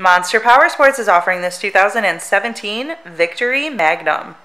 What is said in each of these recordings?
Monster Powersports is offering this 2017 Victory Magnum.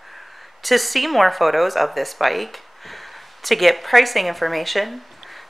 To see more photos of this bike, to get pricing information,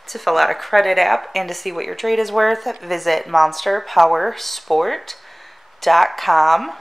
to fill out a credit app, and to see what your trade is worth, visit monsterpowersport.com.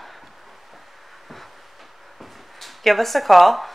Give us a call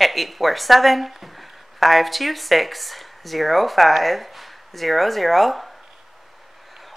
at 847 526 0500.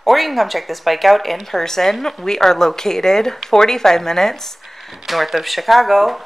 Or you can come check this bike out in person. We are located 45 minutes north of Chicago.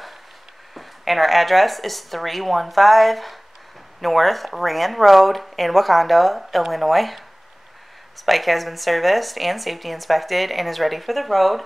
And our address is 315 North Rand Road in Wauconda, Illinois. This bike has been serviced and safety inspected and is ready for the road.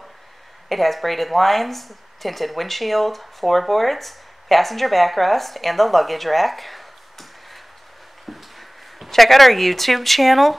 It has braided lines, tinted windshield, floorboards, passenger backrest, and the luggage rack. Check out our YouTube channel.